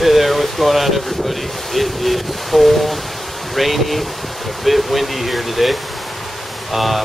Hey there, what's going on everybody? It is cold, rainy, a bit windy here today. Um,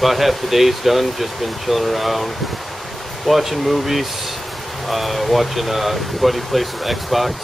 about half the day's done, just been chilling around, watching movies, uh, watching a buddy play some Xbox,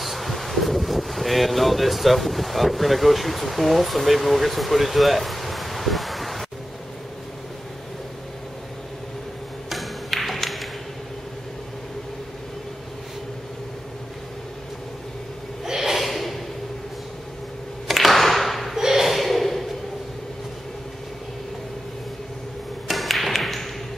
and all this stuff. Uh, we're gonna go shoot some pool, so maybe we'll get some footage of that.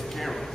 The camera.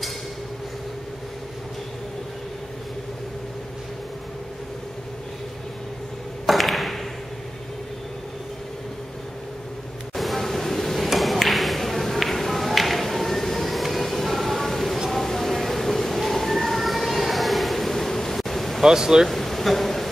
Hustler.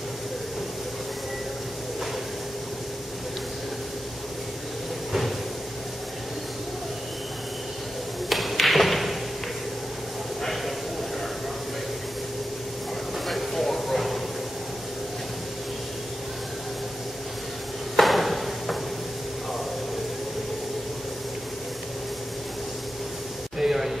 Hey, are you?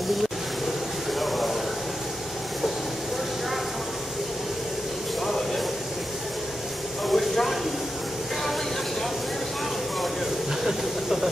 Oh, Alright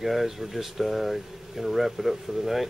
guys, we're just uh, gonna wrap it up for the night.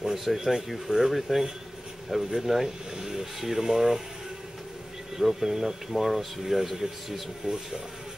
I want to say thank you for everything. Have a good night, and we'll see you tomorrow. We're opening up tomorrow, so you guys will get to see some cool stuff.